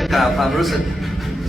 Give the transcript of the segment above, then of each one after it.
ญกล่าวความรู้สึก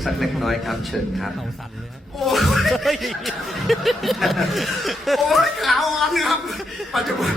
สักเล็กน้อยครับเชิญครับเขาสั่นเลยครับโอ้ยโอ้ยขาวอ่อนครับ ปัจจุบัน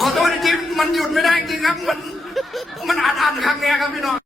ขอโทษจริงๆมันหยุดไม่ได้จริงครับ มัน มันอัดอันครั้งเนี้ยครับพี่น้อง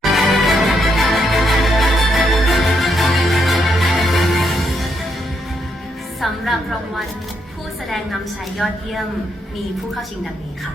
สำหรับรางวัลผู้แสดงนำชายยอดเยี่ยมมีผู้เข้าชิงดังนี้ค่ะ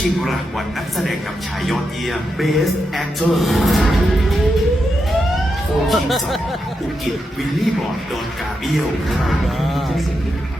ชิงรางวัลนักแสดงนำชายยอดเยี่ยม Best Actor โฟคิงสองอุกิตวิลลี่บอร์ดดอนกาเบียว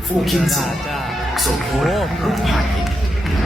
โฟคิงสองจ้าสมพลรุ่งไผ่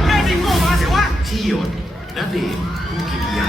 แม่จริงก็มาเสิวะที่หยดนัดเดชผู้กิริยา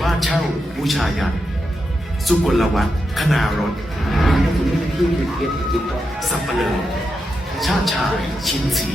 บ้านเช่าบูชายัน สุกลวัฒน์คณารถสับเปลือ ชาติชายชินศรี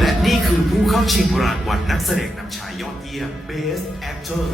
และนี่คือผู้เข้าชิงรางวัลนักแสดงนำชายยอดเยี่ยม Best Actor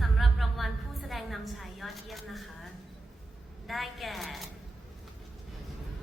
สำหรับรางวัลผู้แสดงนำชายยอดเยี่ยมนะคะ ได้แก่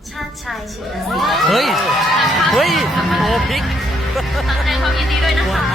ชาติชายชินศรีเฮ้ย เฮ้ย โอ้พริกขอแสดงความยินดีด้วยนะคะ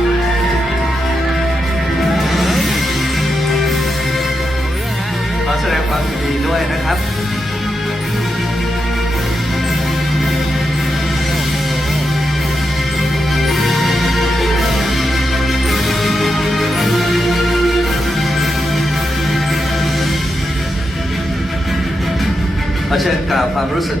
ขอเชิญกล่าวความรู้สึก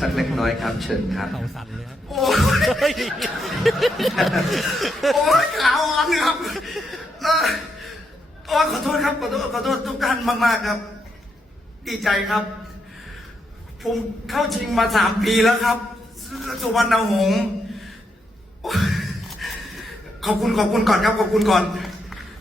สักเล็กน้อยครับ เชิญครับ เขาสั่นเลยครับโอ้ยโอ้ยขาวอ่อนครับเออโอ้ยขอโทษครับ ขอโทษขอโทษทุกท่านมาก ๆ ครับ ดีใจครับ ผมเข้าชิงมาสามปีแล้วครับ สุสุวรรณหงษ์โอ้ยขอบคุณขอบคุณก่อนครับ ขอบคุณก่อน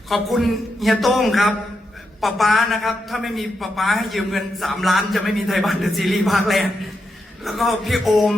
ขอบคุณเฮียโต้งครับ ป้าป้านะครับ ถ้าไม่มีป้าป้าให้ยืมเงินสามล้าน จะไม่มีไทยบ้านเดอะซีรีส์ภาคแรกแล้วก็พี่โอม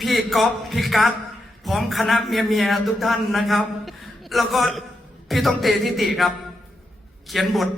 พี่ก๊อฟพี่กั๊กพร้อมคณะเมียเมียๆทุกท่านนะครับ แล้วก็พี่ต้องเตทิติครับ เขียนบท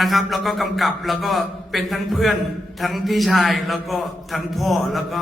นะครับ แล้วก็กำกับแล้วก็เป็นทั้งเพื่อนทั้งพี่ชายแล้วก็ทั้งพ่อแล้วก็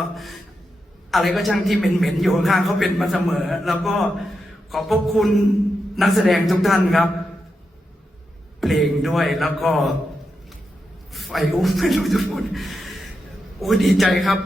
อะไรก็ช่างที่เหม็นๆอยู่ข้างเขาเป็นมาเสมอ แล้วก็ขอบพระคุณนักแสดงทุกท่านครับ เพลงด้วยแล้วก็ไฟอุ้มไม่รู้จะพูดโอ้ดีใจครับ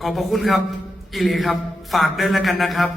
ขอบพระคุณครับ อิลีครับ ฝากด้วยแล้วกันนะครับ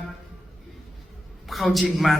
เข้าชิงมา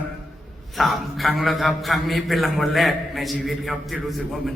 สามครั้งแล้วครับ ครั้งนี้เป็นรางวัลแรกในชีวิตครับ ที่รู้สึกว่ามัน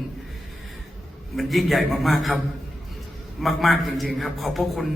มันยิ่งใหญ่มากๆครับ มาก ๆจริง ๆ ครับ ขอบพระคุณ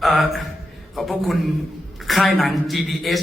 เอ่อขอบพระคุณค่ายหนัง GDS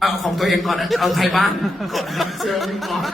เอาของตัวเองก่อนนะเอาไทยบ้านก่อนเชิญก่อน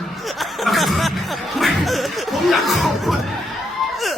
ผมอยากขอบคุณ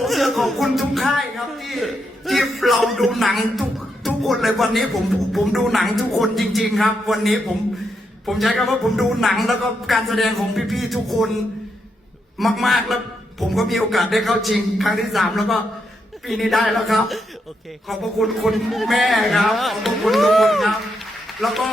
ผมอยากขอบคุณทุกค่ายครับที่ที่เราดูหนังทุกทุกคนเลยวันนี้ผมผมดูหนังทุกคนจริง ๆ ครับ วันนี้ผม ผมใช้คำว่าผมดูหนังแล้วก็การแสดงของพี่ๆทุกคนมาก ๆแล้ว ผมก็มีโอกาสได้เข้าชิง ครั้งที่สามแล้วก็ปีนี้ได้แล้วครับโอเคขอบพระคุณคุณแม่ครับขอบพระคุณทุกคนครับ แล้วก็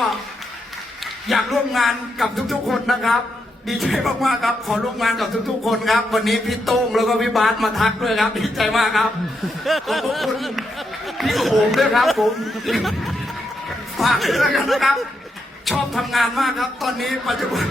อยากร่วมงานกับทุกๆ คนนะครับ ดีใจมากๆครับ ขอร่วมงานกับทุกๆ คนครับ วันนี้พี่โต้งแล้วก็พี่บาสมาทักด้วยครับ ดีใจมากครับ ขอบคุณพี่โอมด้วยครับผมฝากด้วยกันนะครับ ชอบทำงานมากครับ ตอนนี้ปัจจุบัน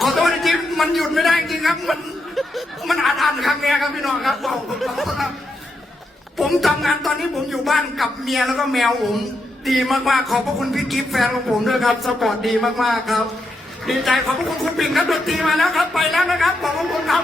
ขอโทษจริงมันหยุดไม่ได้จริงครับ มันมันอัดอันครั้งเนี้ยครับพี่น้องครับบอกขอโทษครับผมทำงานตอนนี้ผมอยู่บ้านกับเมียแล้วก็แมวผม ดีมากๆ ขอบพระคุณพี่กิฟต์แฟนของผมด้วยครับสปอร์ตดีมากๆครับ ดีใจขอบพระคุณคุณปิ่นครับดนตรีมาแล้วครับไปแล้วนะครับ ขอบพระคุณครับ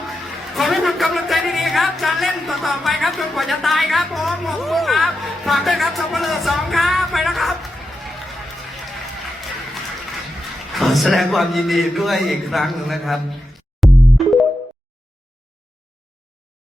ขอให้คุณกำลังใจดีๆครับ จะเล่นต่อๆไปครับจนกว่าจะตายครับผมขอบคุณครับฝากด้วยครับสปอร์ตสองครับไปแล้วครับขอแสดงความยินดีด้วยอีกครั้งหนึ่งนะครับ